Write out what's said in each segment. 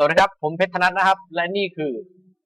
สวัสดีครับ ผมเพชรธนัทนะครับ และนี่คือ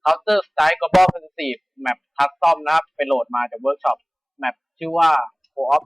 Counter Strike Global Offensive Map Custom นะครับไปโหลดมาจากเวิร์กช็อปแมปชื่อว่า Co-op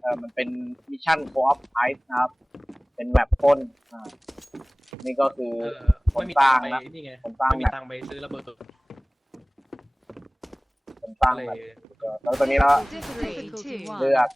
เอ่อมันเป็นมิชชั่น Co-op Ice นะครับ เป็นแมปพ่นอ่านี่ก็คือเออผมไม่มีสตัร้างงค์ไปนะนี่ไงผมสร้างไม่มีแมปตังค์ไปซื้อระเบิดผมสร้างเลยแบบแล้วตอนนี้เรา Difficulty เลือก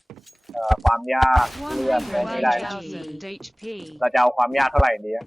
เอ่อความยากเลือกอะไรไม่ได้นะ 1000 HP. เราจะเอาความยากเท่าไหร่ดีอะ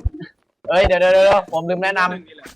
เอ้ยเดี๋ยวเดี๋ยวเดี๋ยวผมลืมแนะนำเรื่องนี่แหละ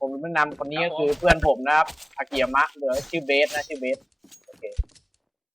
ผมแนะนำคนนี้ก็คือเพื่อนผมนะครับอากิยามะหรือชื่อเบสนะชื่อเบสโอเค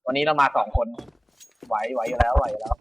วันนี้เรามาสองคนไหวไหวอยู่แล้วไหวอยู่แล้ว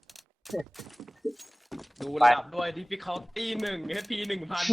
ดูไประดับด้วย difficulty หนึ่ง HP หนึ่งพัน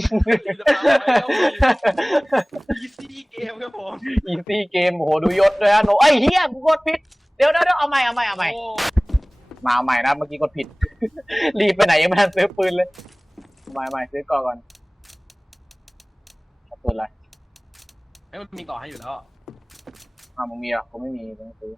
จะพาไปแล้ว easy เกมครับผมอีซี่เกมโอ้โหดูยศด้วยฮะโนไอ้ยเฮียกูกดผิดเดี๋ยวเดี๋ยวเดี๋ยวเอาใหม่เอาใหม่เอาใหม่โอ้มาเอาใหม่นะเมื่อกี้กดผิด รีบไปไหนยังไม่ทันซื้อปืนเลย เอาใหม่เอาใหม่ซื้อก่อนก่อนเอาปืนอะไรไอ้ยมันมีต่อให้อยู่แล้วอะอ่ามึงมีเหรอะผมไม่มีต้องซื้อ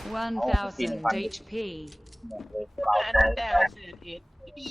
1000 HP. เหมือนเลยเปล่าอันเลนั้นยแต่เศษเอ็ดดี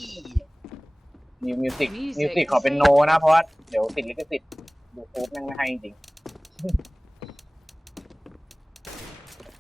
มิวมิวสิก Music มิวสิกขอเป็นโนนะ เพราะว่าเดี๋ยวติดลิขสิทธิ์ยูทูบแม่งไม่ให้จริง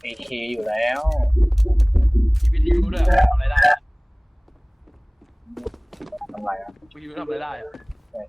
เอเคอยู่แล้วมีวิทยุด้วยทำอะไรได้อะ ทำไรอะวิทยุทำอะไรได้อะ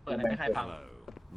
เปิดให้ไม่ให้ฟัง Hello,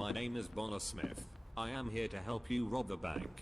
my name is Bonner Smith. I am here to help you rob the bank.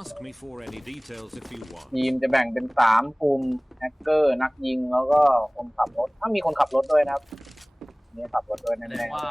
Ask me for any details if you want. ทีมจะแบ่งเป็นสามกลุ่มแฮกเกอร์นักยิงแล้วก็คนขับรถ ถ้ามีคนขับรถด้วยนะครับนี่ขับรถด้วยแสแน่ดงว่า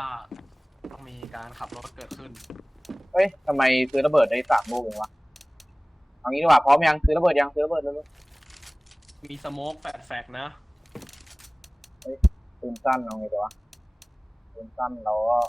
ต้องมีการขับรถเกิดขึ้น ๆเฮ้ยทำไมซื้อระเบิดได้สามลูกเองวะเอางี้ดีกว่าพร้อมยังซื้อระเบิดยังซื้อระเบิดแล้วมีสโมกแฟดแฟกนะ ปืนสั้นเอาไงดีวะปืนสั้นเราก็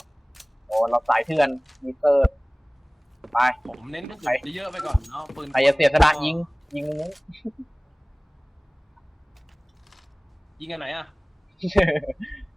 โอ้เราสายเถื่อนมิเตอร์ไป ผมเน้นกระสุใครนเยอะๆไปก่อนเนาะปืนใครจะเสียสละยิง ยิงมุ้งยิงกันไหนอะ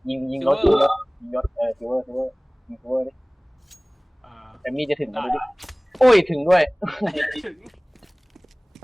ยิงยิงรถยิงรถยิงรถเออซิเวอร์ซิเวอร์ยิงซิเวอร์ดิอ่าแต่มีจะถึงกันดูดิโอ้ยถึงด้วยถึง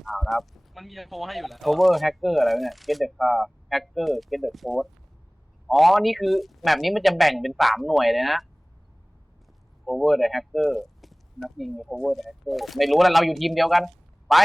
อ้าวนะครับ มันมีโฟให้อยู่แล้ว cover hacker อะไรวะเนี่ย get the car hacker get the code อ๋อ นี่คือแมปนี้มันจะแบ่งเป็นสามหน่วยเลยนะ cover the hacker นักยิง cover the hacker ไม่รู้แล้วเราอยู่ทีมเดียวกัน ไป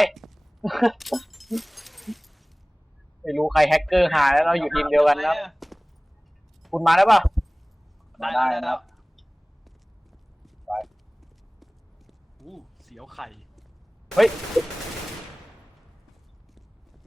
ไม่รู้ใครแฮกเกอร์หาแล้วเราอยู่ทีมเดียวกันนะครับ คุณมาได้ปะได้มาได้ได้ได้นะไปอู้เสียวไข่ เฮ้ย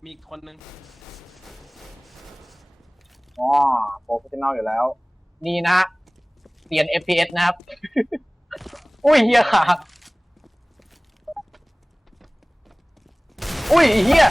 มีอีกคนนึง อ๋อโปรเฟชชั่นอลอยู่แล้ว นี่นะฮะเตียน FPS นะครับ อุ้ยเฮียขาดอุ้ยเฮีย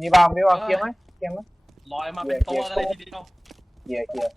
มีบางมีบางเคลียร์ไหมเคลียร์ไหมลอยมาเป็นตัวกันเลยทีเดียวเคลียร์เคลียร์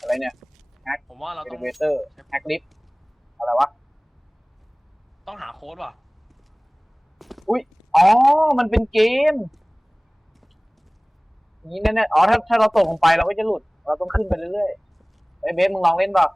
อะไรเนี่ยผมว่าเราเอต้ลิองเวเตอร์แฮกลิฟอะไรวะ ต้องหาโค้ดว่ะอ๋อ มันเป็นเกมอย่าง นี้แน่ๆอ๋อถ้าถ้าเราตกลงไปเราก็จะหลุด เราต้องขึ้นไปเรื่อยๆไอ้ยเบสมึงลองเล่นเปล่า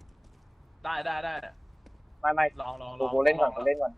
ได้ได้ได้ไม่ไม่ลองลองลกูองกูเล่นก่อนลกูงเล่นก่อน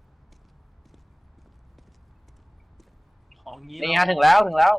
ของงี้นี่ฮะถึงแล้วถึงแล้ว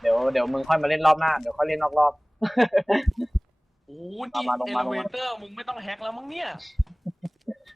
เดี๋ยวเดี๋ยวมึงค่อยมาเล่นรอบหน้า เดี๋ยวค่อยเล่นนอกรอบ โอ้โหนี่มาลงเอมาลลงมาเวเตอร์มึงไม่ต้องแฮกแล้วมั้งเนี่ย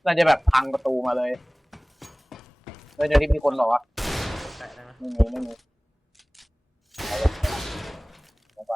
น่าจะแบบพังประตูมาเลยเฮ้ยเดี๋ยวที่มีคนบอกว่าแตะได้ไหมไม่มีไม่มีเอาเลยลง ไป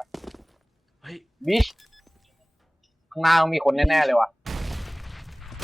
เฮ้ยบิชข้างหน้าต้องมีคนแน่ๆเลยว่ะ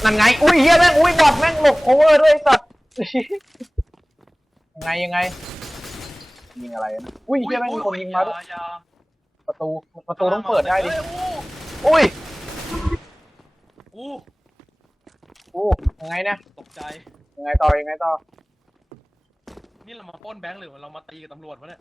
นั่นไง อุ้ยเฮียแม่งอุ้ยบอดแม่งหลบโคเวอร์ด้วยไอ้สัตว์ ยังไงยังไงยิงอะไรนะอุ้ยเฮียแม่งมีคนยิงมาด้วยอย่าประตูประตูต้องเปิดได้ดิเฮ้ยอู้อุ้ยอู้อู้ยังไงเนี่ยตกใจ ยังไงต่อยังไงต่อ นี่เรามาปล้นแบงค์หรือเรามาตีกับตำรวจวะเนี่ย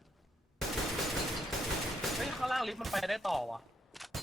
เฮ้ยข้างล่างลิฟต์มันไปได้ต่อวะ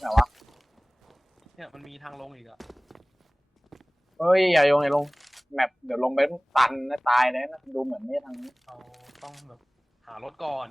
ไหนวะ เนี่ยมันมีทางลงอีกอะเฮ้ยอย่าลงอย่าลงแมปเดี๋ยวลงไปตันนะตายเลยนะดูเหมือนไม่ทางนี้เราต้องแบบหารถก่อน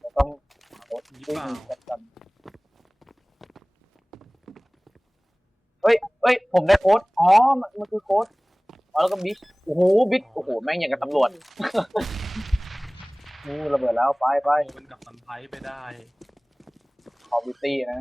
เราต้องหารถหรือวิ่งเปล่าจัดกันเฮ้ยเฮ้ยผมได้โค้ดอ๋อมันมันคือโค้ดอ๋อแล้วก็บิชโอ้โหบิชโอ้โหแม่งอย่างกับตำรวจ อู้ระเบิดแล้วไปไปโตเป็นกับตันไพไปได้คอมบิตี้นะ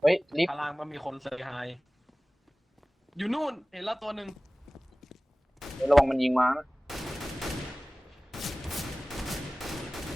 เฮ้ยลิฟต์ข้างล่างมันมีคนเซอร์ไฮอยู่นู่นเห็นแล้วตัวหนึ่งเดี๋ยวระวังมันยิงมานะ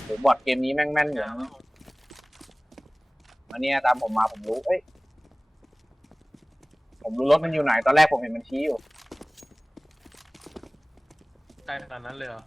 โหบอดเกมนี้แม่งแม่นอยู่นะมาเนี่ยตามผมมาผมรู้เอ้ยผมรู้รถมันอยู่ไหนตอนแรกผมเห็นมันชี้อยู่ ใกล้ขนาดนั้นเลยเหรอ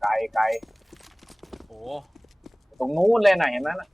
ไกลไกลโอ้ ตรงนู้นเลยน่ะเห็นไหมน่ะ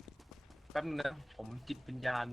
แป๊บนึงนะผมจิตวิญญาณ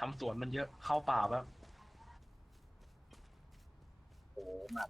ทำสวนมันเยอะเข้าป่าแบบโอ้โหแมป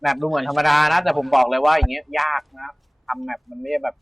แมปดูเหมือนธรรมดานะ แต่ผมบอกเลยว่าอย่างเงี้ยยากนะทำแมปมันไม่ได้แบบ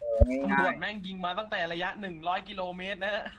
เออตำรง่าวยจแม่งยิงมาตั้งแต่ระยะหนึ่งร้อยกิโลเมตรนะฮะๆ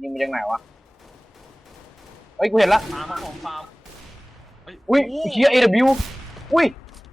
ยิงมาจากไหนวะเฮ้ยกูเห็นละฟาร์มมาของฟาร์มเฮ้ยอุ้ยโโหเชีย AW อุ้ ย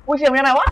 อุ้ยเสียงมาจากไหนวะ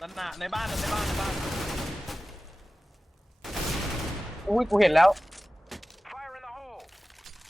นั่นน่ะในบ้านน่ะในบ้านในบ้าน อุ้ยกูเห็นแล้ว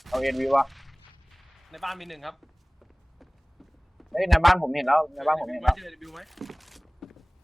เอาเอ็นวีวะในบ้านมีหนึ่งครับเฮ้ยในบ้านผมเห็นแล้วในบ้านผมเห็นแล้ว เจอบิวไหม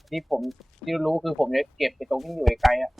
ที่ผมที่รู้คือผมจะเก็บไปตรงที่อยู่ไกลๆอะ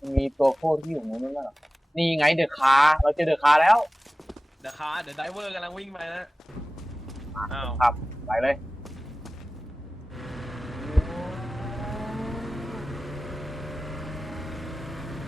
มันมีตัวโคตรที่อยู่ตรงนู้นน่ะนี่ไงเดอะคาร์เราเจอเดอะคาร์แล้ว เดอะคาร์เดอะไดเวอร์กำลังวิ่งไปนะ อ้าว ครับ ไปเลย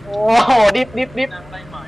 โอ้โหดิฟดิฟดิฟนางได้ไหม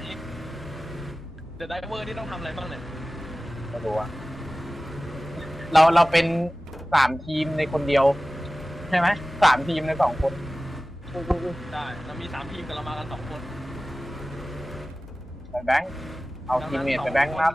เดอะไดเวอร์ที่ต้องทำอะไรบ้างเนี่ยไม่รู้อะเราเราเป็นสามทีมในคนเดียว ใช่ไหมสามทีมในสองคนอุ๊ยอุ๊ยอุ๊ยได้ เรามีสามทีมแต่เรามากันสองคนไปแบงค์ เอาทีมเมทไปแบงค์นะครับ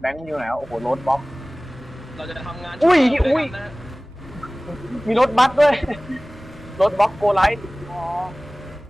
แบงค์มันอยู่ไหนวะโอ้โหรถบล็อกเราจะทำงานอุ้ยช่วอุ้ยกันนะมีรถบัสด้วย รถบล็อกโกไลท์อ๋อ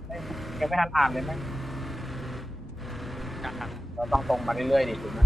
เอ้ยยังไม่ทันอ่านเลยไหมกันเราต้องตรงมาเรื่อยๆดิถูกไหม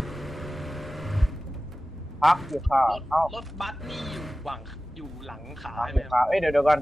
พักอยู่ค่ะรถเอ้ารถบัสนี่อยู่หวังอยู่หลังขาพักใช่อไหมยู่ครัค่ะบเอ้ยเดี๋ยวเดี๋ยวกัน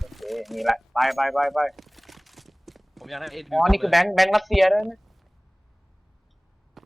โอเคนี่แหละไปไปไปไปผมอยากได้เอ็ดอ๋อนี่คือแบงค์แบงค์รัสเซียด้วยนะเก็ตเด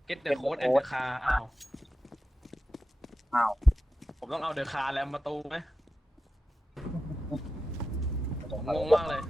Get อะ the โค้ดแอนด์ code เดอะคาอ้าวอ้าว ผมต้องเอาเดอะคาแล้วมาตูไหมผมงงมากเลย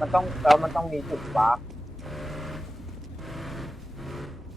มันต้องแล้วมันต้องมีจุดวาร์ป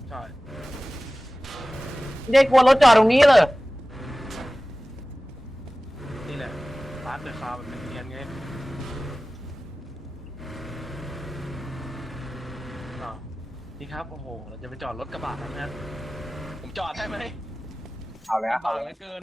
ใช่ไม่ได้กลัวรถจอดตรงนี้เลยนี่แหละพาร์ทเดอะคาแบบเป็นเรียนไงอ้าว นี่ครับ โอ้โห เราจะไปจอดรถกระบะกันนะผมจอดได้ไหมเอาเลยลำเอาบากเลเหยลือเกิน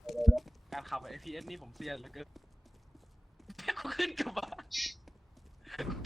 เอาเลยการขับ FPS นี่ผมเซียนเหลือเกินกูขึ้นกระบะ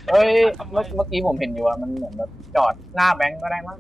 เอ้ยทำไมเมื่อเมื่อกี้ผมเห็นอยู่อะมันเหมือนแบบจอดหน้าแบงก์ก็ได้มั้ง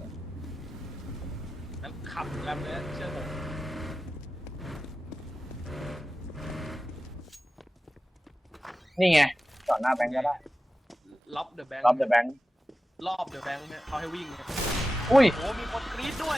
งั้นขับแรมเลยเชื่อผมนี่ไงจอดหน้าแบงก์ก็ได้ล็อบเดอะแบงค์รับเดอะแบงก์ รอบเดอะแบงค์เนี่ยเขาให้วิ่งเนี่ยอุ้ย โอ้มีคนกรี๊ดด้วย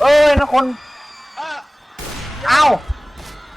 เอ้ยนะคนเออเอ้า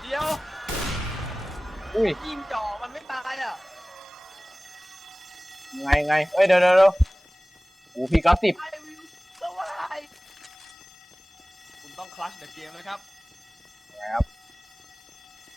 เดี๋ยวอุ้ยยิงจ่อมันไม่ตายอะไงไงเอ้ยเดี๋ยวเดี๋ยวเดี๋ยวโอ้พีเก้าสิบไอวิวสวายคุณต้องคลัชเดอะเกมนะครับนะครับ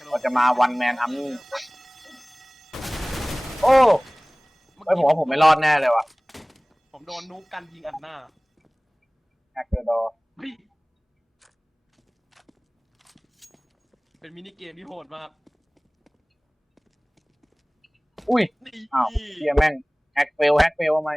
เราจะมาวันแมนอัมนี่โอ้ เอ้ยผมว่าผมไม่รอดแน่เลยว่ะผมโดนนุกกันยิงอัดหน้าแอคเตอร์ดอเฮ้ยเป็นมินิเกมที่โหดมากอุ้ย นี่อ้าว เฮียแม่งแฮกเฟลแฮกเฟลทำไม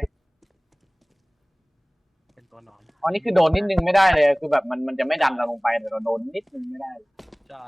เป็นตัวหนอนอ๋อนี่คือโดนนิดนึงไม่ได้เลย คือแบบมันมันจะไม่ดันเราลงไปแต่เราโดนนิดนึงไม่ได้ใช่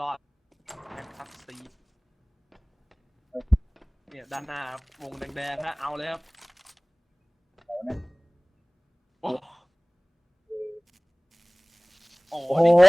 รอดแม็กซัสซี เนี่ยด้านหน้าครับวงแดงๆฮะเอาเลยครับเอาเนี่ยโอ้โอ้โอ้โหโหนี่น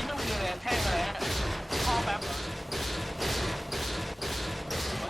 ี่มันคืออะไรแท่งอะไรฮะข้อแป๊บเหรอ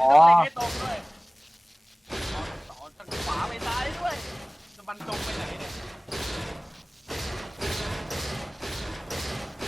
อ๋อเล็งให้ตรงด้วยต่อต่อจากขวาไปซ้ายด้วยจะบรรจงไปไหนเนี่ย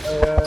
เออ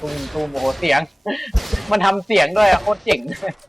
ตูมตูมโอ้โหเสียง มันทำเสียงด้วยอะโคตรเจ๋ง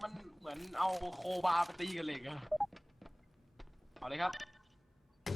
มันเหมือนเอาโคบาไปตีกันเลยอะเอาเลยครับ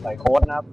ใส่โค้ดนะครับ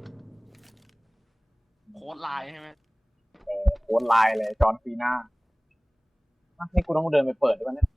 โค้ดไลน์ใช่ไหมโค้ดไลน์เลยจอห์นซีน่าอะนี่กูต้องเดินไปเปิดด้วยวะเนี่ย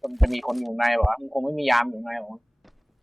มันจะมีคนอยู่ในเหรอวะมันคงไม่มียามอยู่ในหรอกมั้ง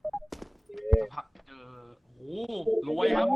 โอเคพักเจอโอ้โหรวยครับ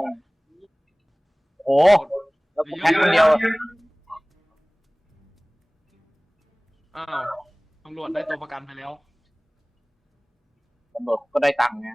โอ้โห แล้วกูแพ็คคนเดียวอ้าวตำรวจได้ตัวประกันไปแล้วตำรวจก็ได้ตังค์ไง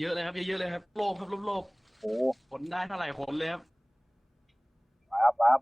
เยอะๆเลยครับเยอะๆเลยครับโลภครับโลภโลภโอ้โหขนได้เท่าไหร่ขนเลยครับปั๊บปั๊บ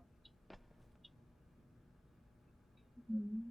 อืม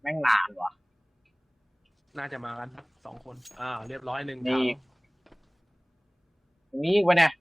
แม่งนานว่ะ น่าจะมากันครับสองคน อ่า เรียบร้อยหนึ่งนี่ถัง ตรงนี้อีกวะเนี่ย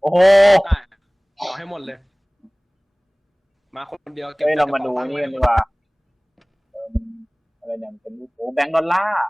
โอ้โห ได้ต่อให้หมดเลย มาคนเดียวก็บเฮ้ยเรามาดูใส่กระนี่ป๋กันดีกว่าเอิ่มอะไรเนี่ยมันเป็นรูปโอ้แบงก์ดอลลาร์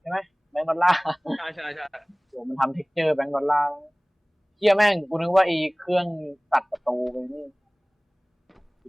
ใช่ไหมแบงก์ดอลลาร์ใช่ใช่ใช่โอ้มันทำเท็กเจอร์แบงก์ดอลลาร์เฮียแม่งกูนึกว่าไอีเครื่องตัดประตูไปนี่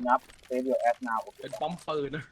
นับเซฟยูแอสนาว เป็นป้อมปืนนะ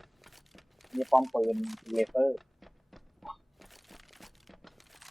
นี่ป้อมปืนเลเซอร์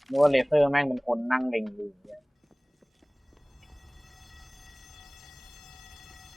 นึกว่าเลเซอร์แม่งเป็นคนนั่งเล็งอยู่เนี่ย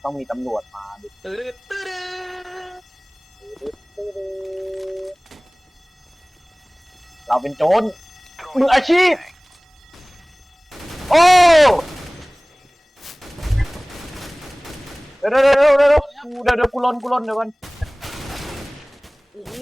ต้องมีตำรวจมาดิตื้อตื้อตื้อเราเป็นโจรมืออาชีพ โอ้เดี๋ยวเดี๋ยวเดี๋ยวเดี๋ยวเดี๋ยวกูเดี๋ยวเดี๋ยวกูลนกูลนเดี๋ยวกันโอ้โห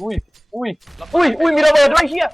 อุ้ย อุ้ย อุ้ย อุ้ย มีระเบิดด้วยเฮีย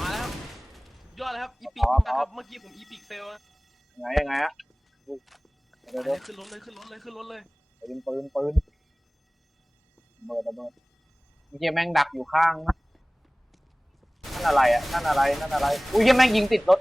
มาแล้วครับยอดเลยครับอีพิกอ๋อนะครับ เมื่อกี้ผมอีพิกเซลนะยังไงยังไงฮะอุ้ยเดี๋ยวเดี๋ยวขึ้นรถเลยขึ้นรถเลยขึ้นรถเลยปืนปืนปืนระเบิดระเบิดเมื่อกี้แม่งดักอยู่ข้างนะนั่นอะไรอะนั่นอะไรนั่นอะไร อุ้ยเหี้ยแม่งยิงติดรถ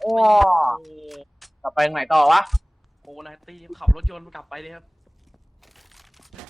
โอ้กลับไปทางไหนต่อวะ โอ้นายตีขับรถยนต์กลับไปเลยครับ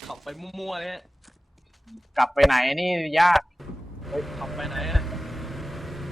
ขับไปมั่วๆเลยฮะกลับไปไหนนี่ยาก ขับไปไหนอะ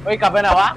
เฮ้ยกลับไปไหนวะ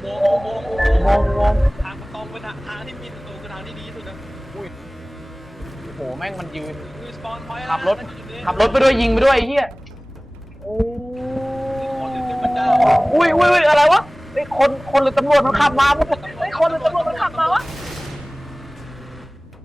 โมงโมงโมงงงงงทางประตองเป็นทางที่มีประตูคือทางที่ดีที่สุดนะโอ้โหแม่งมันยืน คือสปอนพอยต์ขับรถ ขับรถไปด้วยยิงไปด้วยไอ้เหี้ยโอ้คนหรือขึ้นบันไดอุ้ยอุ้ยอุ้ยอะไรวะไอ้ยคนคนหรือตำรวจมันขับมาปุ๊บไอ้ยคนหรือตำรวจมันขับมาวะ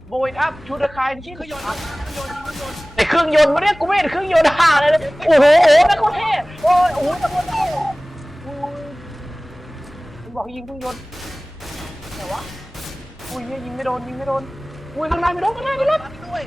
โบยอัพชูดคายชิ้นเครื่องยนต์เครื่องยนต์เครื่องยนต์ไอ้เครื่องยนต์มาเนี่ยกูไม่เห็นเครื่องยนต์ห่าเลยเลยโอ้โหโอ้โหนั่โคตรเท่โอ้ยโอ้โหตำรวจเท่อุ้ยมึงบอกยิงเครื่องยนต์ไหนวะอุ้ยเหี้ยยิงไม่โดนยิงไม่โดนอุ้ยข้างหน้าไม่โดนข้างหน้าไม่โดนด้วย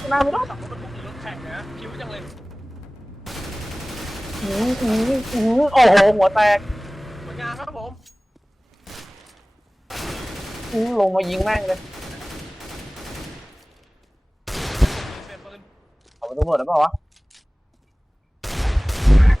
ข้างหน้าไม่โดนขับรถบรรทุกหรือรถแข่งนะคิ้วจังเลยอืออื้ออือโอ้โหหัวแตกสวยงามครับผม อื้อลงมายิงแม่งเลยเปลี่ยนปืนเอาไปตำรวจได้ป่าวะ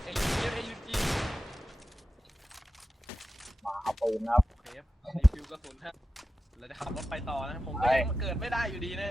เอยูจีเอยูจีมาเอาปืนนะครับโอเคครับในคิวกระสุนฮะเราจะขับรถไปต่อนะผมไปก็ยังเกิดไม่ได้อยู่ดีนะ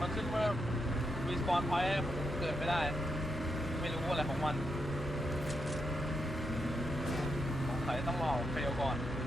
มันขึ้นมารีสปอนพอยต์ผมเกิดไม่ได้ ไม่รู้อะไรของมันสงสัยต้องรอเฟลก่อนครับ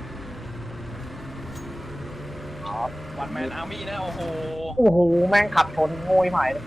วันแมนอาร์มี่นะ โอ้โห โอ้โห แม่งขับชนโงยหายเลย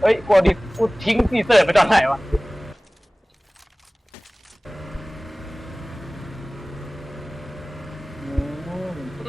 เฮ้ย กลัวดิกูทิ้งสีเสิร์ตไปตอนไหนวะ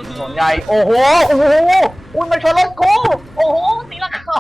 ถนนใหญ่ โอ้โห โอ้โห อุ้ยมันชนรถกูโอ้โหตีละคอ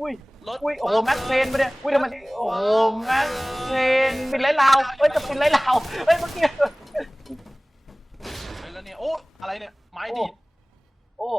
อุ้ย รถอุ้ย โอ้โห แม็กเซนไปเนี่ย อุ้ยทำไมโอ้โห แม็กเซนปินไรลาวเฮ้ย จะปินไรลาวเฮ้ย เมื่อกี้ เฮ้ยแล้วเนี่ย โอ้อะไรเนี่ย ไม้ดีด โอ้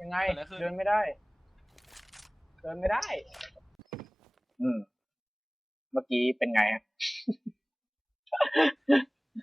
ยังไง เกิดอะไรขึ้น เดินไม่ได้ เดินไม่ได้ อืม เมื่อกี้เป็นไงฮะ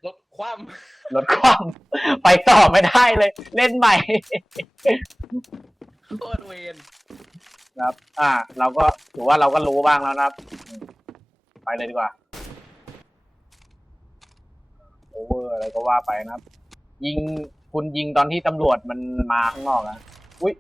รถคว่รถคว่ำ ไปต่อไม่ได้เลย เล่นใหม่ำโคตรเวนครับ อ่า เราก็ถือว่าเราก็รู้บ้างแล้วนะครับอืมไปเลยดีกว่า โอเวอร์อะไรก็ว่าไปนะครับ ยิงคุณยิงตอนที่ตำรวจมันมาข้างนอกอะอุ้ย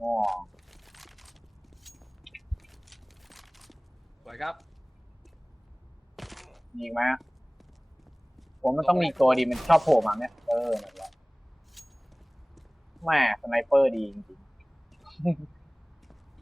อ๋อวยครับมีอีกไหมฮะผมมันต้องมีตัวดีมันชอบโผล่มาเนี่ยเออนั่นแหละแม่สไนเปอร์ดีจริง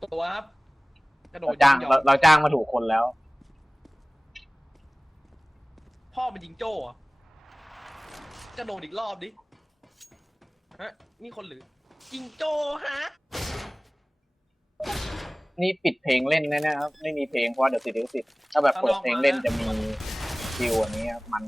ตัวครับกระๆโดเราดจ้างยิงเราเราจ้างมาถูกคนแล้ว พ่อมันยิงโจ้เหรอะกระโดดอีกรอบดิฮะนี่คนหรือยิงโจ้ฮะนี่ปิดเพลงเล่นแน่ๆครับ ไม่มีเพลงเพราะว่าเดี๋ยวติดลิขสิทธิ์ถ้าแบบเปิดเพลงเล่นจะมีฟิวอันนี้ครับมัน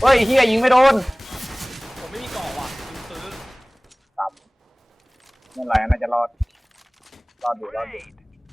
เฮ้ยเฮียยิงไม่โดนผมไม่มีเกาะว่ะลืมซื้อไม่เป็นไรน่าจะรอดรอดอยู่รอดอยู่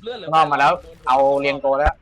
เลื่อนเหลือนอกมาแล้ว เอาเรียงตัวแล้ว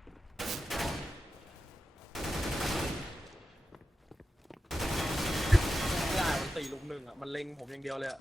ไม่ได้มันสี่ ลุมหนึ่งอะ มันเล็งผมอย่างเดียวเลยอะ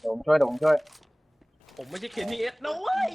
เดี๋ยวผมช่วยเดี๋ยวผมช่วยผมไม่ใช่เคนนี่เอสนะเว้ย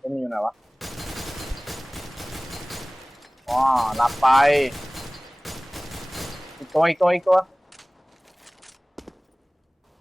จะมีอยู่ไหนวะอ๋อหลับไปอีกตัวอีกตัวอีกตัว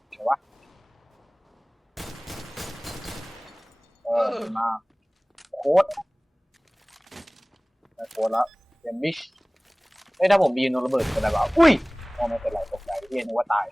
ไหนวะเออดีมากโค้ดได้โค้ดแล้วเตรียมบิชเฮ้ยถ้าผมบีนโดนระเบิดจะเป็นไรวะอุ้ยอ๋อไม่เป็นไรตกใจที่นึกว่าตาย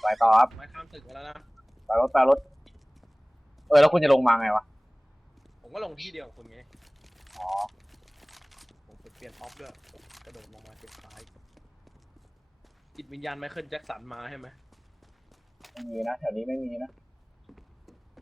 ไปต่อครับไม้ข้ามตึกมาแล้วนะไปรถไปรถ เออแล้วคุณจะลงมาไงวะ ผมก็ลงที่เดียวกับคุณไง อ๋อ ผมเปลี่ยนออฟด้วยกระโดดลงมาเก็บซ้าย จิตวิญญาณไมเคิลแจ็คสันมาใช่ไหมไม่มีนะแถวนี้ไม่มีนะ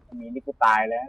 ถ้ามีนี่กูตายแล้ว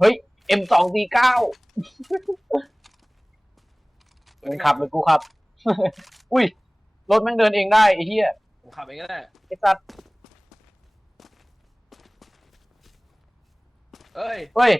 เฮ้ย M สองสี่เก้ามึงขับหรือกูขับ อุ้ย รถแม่งเดินเองได้ไอ้เหี้ยผมขับเองก็ได้ไอ้สัตว์เอ้ยเฮ้ย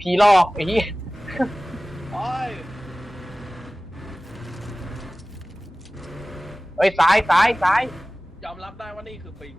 ผีหลอกไอ้เหี้ยโอ้ยเฮ้ย ซ้ายซ้ายซ้าย ยอมรับได้ว่านี่คือปิง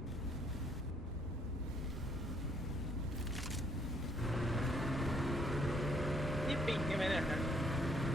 ปิงใช่ไหมเนี่ยฮะ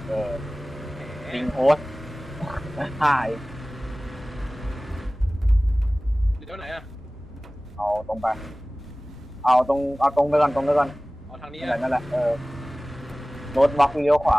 เออแหมลิงโฮสถ่ายเดี๋ยวไหนอะเอาตรงไป เอาตรงเอาตรงไปก่อนตรงไปก่อนเอาทางนี้นั่นแหละอะนั่นแหละเออรถบล็อกเลี้ยวขวา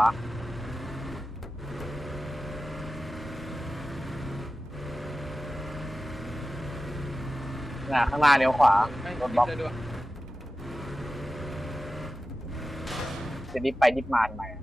น่ะข้างหน้าเลี้ยวขวาไม่รถบล็อก ได้ด้วย จะดิฟไปดิฟมาทำไมอะ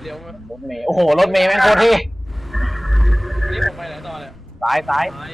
เลี้ยวไหมรถเมย์โอ้โห รถเมย์แม่งโคตรเท่อันนี้ผมไปไหนต่อเนี่ยซ้ายซ้ายซ้าย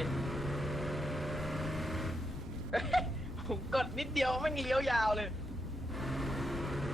เอ้ยผมกดนิดเดียวไม่งเลี้ยวยาวเลย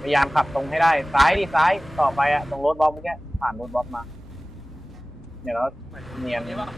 พยายามขับตรงให้ได้ ซ้ายดิซ้ายต่อไปอะตรงรถบล็อกเมื่อกี้ผ่านรถบล็อกมา เนี่ยแล้ว เนียนนี่ปะ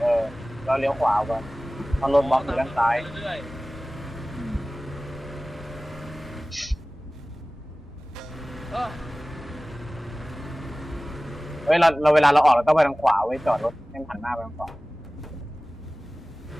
เออแล้วเลี้ยวขวาก่อนเพราะรถบล็อกอยู่ด้านซ้าย เรื่อยๆ เออเฮ้ยเราเราเวลาเราออกเราต้องไปทางขวาไว้ยจอดรถให้มันหันหน้าไปทางขวา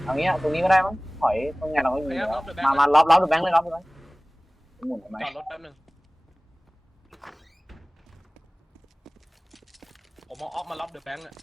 เอางี้อะตรงนี้ก็ได้มั้งถอยตรงไงเราก็มีอยู่แล้วมามาล็อบล็อบดูแบงค์เลยล็อบดูแบงค์หมุนทำไมจอดรถแป๊บหนึง ผมเอาออฟมารับเดอะแบงค์อะ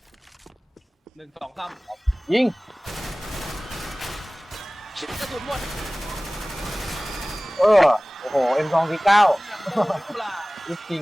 หนึ่งสองสามยิงชิบกระสุนหมดเออโอ้โห M สองสี่เก้าปลา จริง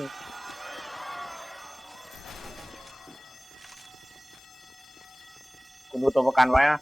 คุณดูตัวประกันไว้นะ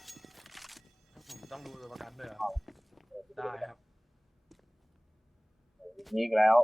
ผมต้องดูตัวประกันด้วยเหรอได้ครับ นี่อีกแล้ว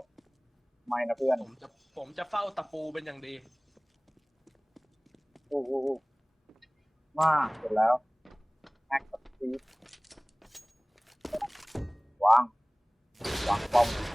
ไม่นะเพื่อนผมจะผมจะเฝ้าตะปูเป็นอย่างดี อู้อู้อู้มาเสร็จแล้วแอคกับซีวางวางบอม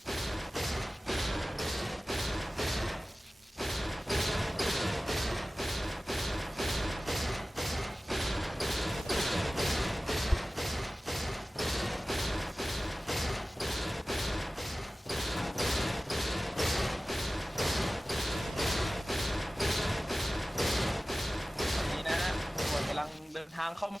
างเข้ามา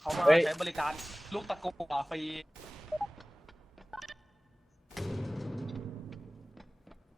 เขามาเฮ้ย ใช้บริการลูกตะกูต่อฟรี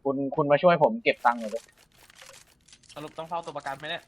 คุณคุณมาช่วยผมเก็บตังค์หน่อยดิสรุปต้องเฝ้าตัวประกันไหมเนี่ย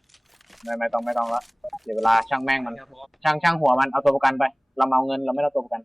ไม่ไม่ต้องไม่ต้องละเดี๋ยวเวลาช่างแม่งมันครับผมช่างช่างหัวมันเอาตัวประกันไป เรามาเอาเงินเราไม่เอาตัวประกัน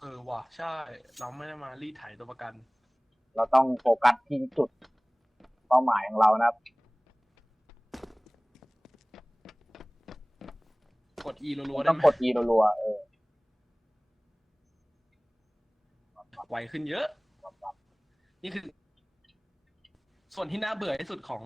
เออว่ะใช่ เราไม่ได้มารีดไถตัวประกัน เราต้องโฟกัสที่จุดเป้าหมายของเรานะครับ กด E รัวๆได้ต้องไหมกด E รัวๆเออไวขึ้นเยอะ นี่คือ ส่วนที่น่าเบื่อที่สุดของ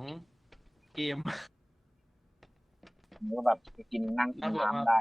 เกม มันก็แบบไปกินนั่งกินน่าเบื่อมากน้ำได้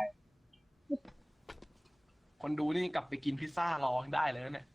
คนดูนี่กลับไปกินพิซซ่ารอได้เลยนะเนี่ย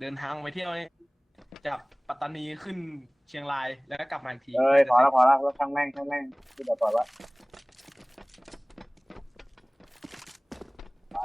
เดินทางไปเที่ยวนี่จากปัตตานีขึ้นเชียงรายแล้วก็กลับมาอีกที เอ้ยพอแล้วพอแล้วแล้วช่างแม่งช่างแม่งที่เดี๋ยวปล่อยว่า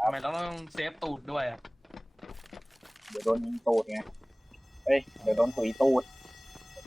ทำไมเราต้องเซฟตูดด้วยอะเดี๋ยวโดนยิงตูดไงเอ้ย เดี๋ยวโดนตุยตูด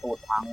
ตูดพัง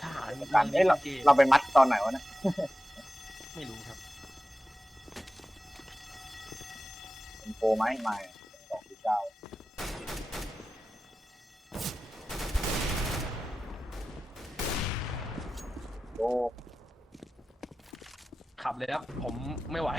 ทหารกันเอ้ยเราเกมเราไปมัดตอนไหนวะเนี่ยไม่รู้ครับ เป็นโปรไหมไม่สองสี่เก้าโอ้ ขับเลยครับ ผมไม่ไหว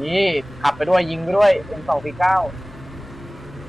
นี่ขับไปด้วยยิงไปด้วย M สองสี่เก้า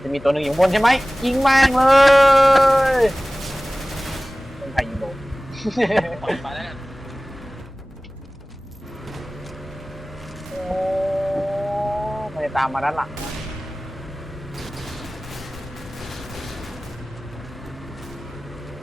จะมีตัวหนึ่งอยู่ข้างบนใช่ไหมยิงแม่งเลยเป็นใครยิงโดน ปล่อยไปแล้วกันโอ้ไม่ได้ตามมาด้านหลังนะ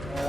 โอ้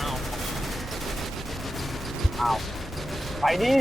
อ้าว อ้าว ไปดิ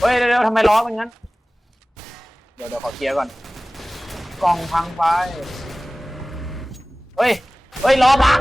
เฮ้ยเดี๋ยวๆทำไมล้อเป็นงั้น เดี๋ยวเดี๋ยวขอเคลียร์ก่อน กล่องพังไป เฮ้ย เฮ้ยล้อบัก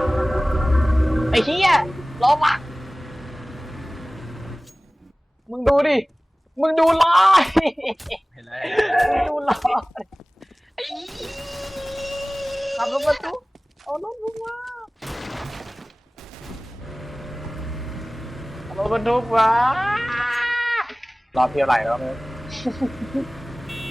ไอ้เหี้ยล้อบักมึงดูดิ มึงดูล้อ เห็นแล้วมึงดูล้อขับรถบรรทุกเอารถลงมาเอา รถบรรทุกมารอบเที่ยวไหร่แล้วเนี่ย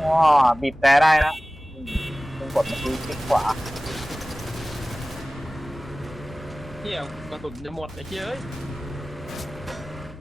ว้าบีบแต่ได้นะอืมมึงกดมาดูคลิกขวาเที่ยวกระสุนจะหมดไอ้เหี้ยเอ้ย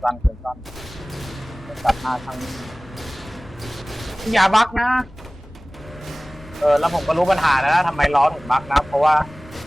สั้นเป็นสั้นตัดหน้าทางนี้อย่าบักนะ เออแล้วผมก็รู้ปัญหาแล้วนะทำไมล้อถึงบักนะ เพราะว่า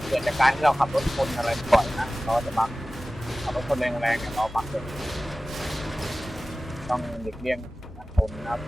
เกิดจากการที่เราขับรถชนอะไรบ่อยนะล้อจะบัก ขับรถชนแรงๆเนี่ยล้อบักเลยต้องหลีกเลี่ยงการชนนะครับ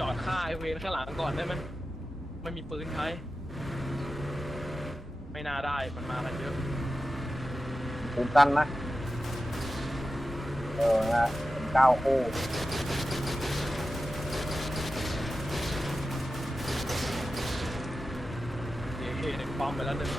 จอดฆ่าไอเวนข้างหลังก่อนได้ไหมไม่มีปืนใช้ ไม่น่าได้ มันมากันเยอะปืนสั้นนะเออนะเป็นเก้าคู่เอเคเด็กป้อมไปแล้วหนึ่ง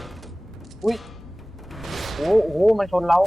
โอ้โหโอ้โหมันชนเรา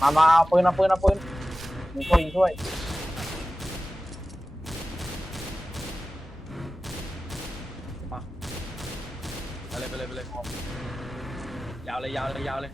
มามาเอาปืนเอาปืนเอาปืนยิงช่วยยิงช่วยไปเลยไปเลยไปเลยยาวเลยยาวเลยยาวเลย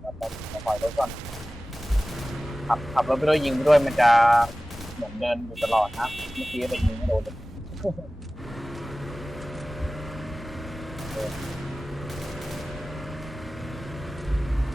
เราปล่อยรถก่อน ขับขับรถไปด้วยยิงไปด้วยมันจะเหมือนเดินอยู่ตลอดนะเมื่อกี้ไปยิงไม่โดนเลยเออ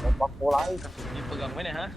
รถบล็อกโบไลท์กระสุนมีเปลืองไหมเนี่ยฮะ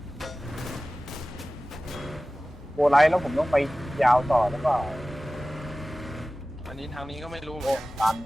โบไลท์แล้วผมต้องไปยาวต่อหรือเปล่าอันนี้ทางนี้ก็ไม่รู้เหมืโอ้อนกันตัน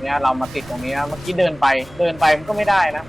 เนี่ยเรามาติดตรงนี้นะเมื่อกี้เดินไป เดินไปมันก็ไม่ได้นะ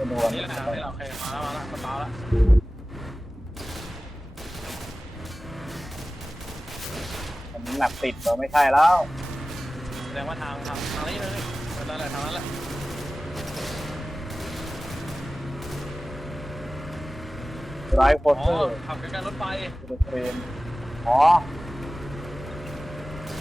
ไปดูอันนี่แหละทางที่เราเคยมาแล้วมาแล้วมาตาแล้วมันหนักติดเราไม่ใช่แล้วแสดงว่าทางทางทางนี้เลยนั่นแหละทางนั้นแหละไรโคอ๋เตอร์ขับใกล้ๆรถไฟเทรนอ๋อ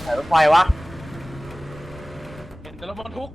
สายรถไฟวะเห็นแต่รถบรรทุก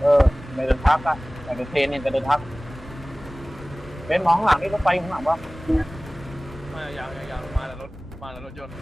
เออไม่เดินทักอะ แต่เดินเทรนเนี่ยจะเดินทักเป็นมองข้างหลังนี่รถไฟข้างหลังวะไม่ยาวยาวยาวมาแต่รถมาแล้วรถยนต์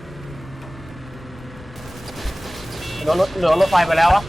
เหลือรถเหลือรถไฟไปแล้ววะ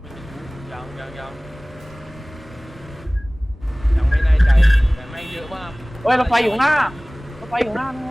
ไม่รู้ยังยังยังยังไม่แน่ใจแต่แม่งเยอะมากเฮ้ยรถไฟอยู่ข้างหน้ารถไฟอยู่ข้างหน้านั่นไง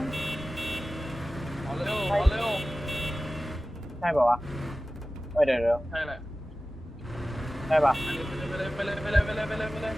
เอาเร็วเอาเร็วใช่ป่าวะเฮ้ยเดี๋ยวเดี๋ยวใช่แหละ ใช่ป่ะไปเลยไปเลยไปเลยไปเลยไปเลยไปเลยไปเลย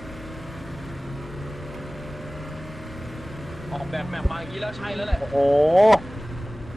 ออกแบบแมปมาอย่างนี้แล้วใช่แล้วแหละโอ้โห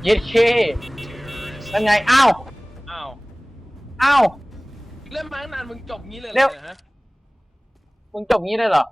เย็ดเคนั่นไงอ้าวอ้าวอ้าวเล่นมาตั้งนานมึงจบงี้เลยเหรเร็วอเนี่ยฮะมึงจบงี้ได้เหรอ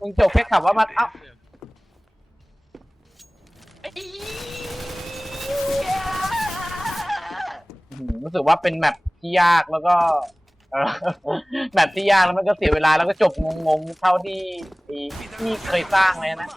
มึงจบแค่ขับว่ามันเอ้าไอ้เหี้ยอื้อหือรู้สึกว่าเป็นแมป ที่ยากแล้วก็เออแมปที่ยากแล้วมันก็เสียเวลาแล้วก็จบงงๆเท่าที่ไอ้ที่เคยสร้างเลยนะ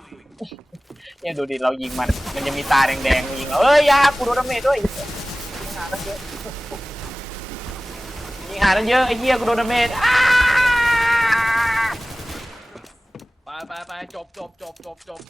เนี่ยดูดิเรายิงมัน มันจะมีตาแดงๆยิงเราเอ้ยอยากูโดนดาเมจด้วยยิงหาตั้งเยอะยิงหาตั้งเยอะไอ้เหี้ยกูโดนดาเมจอ้าไปไปไปจบจบจบจบจบ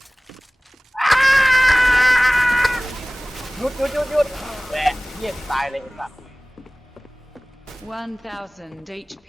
หยุดหยุดหยุดหยุดแหละเหี้ยตายเลยไอ้สัส 1000 HP.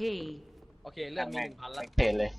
โอเคเรื่องมีหนึ่งพันแล้วไม่เห็นเลย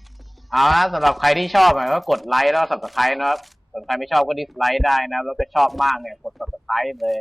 เอาละสำหรับใครที่ชอบอะก็กดไลค์แล้วสับสไครต์นะครับส่วนใครไม่ชอบก็ดิสไลค์ได้นะแล้วก็ชอบมากเนี่ยกดสับสไครต์เลย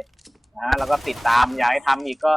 นะแล้วก็ติดตามอยากให้ทำอีกก็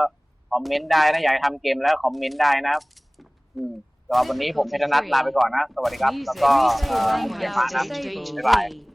คอมเมนต์ได้นะอยากให้ทำเกมแล้วคอมเมนต์ได้นะครับอืมสำหรับวันนี้ผมเพชรนัทลาไปก่อนนะ สวัสดีครับ แล้วก็ Music เอ่อเกมมานะ Music บ๊ายบาย HP.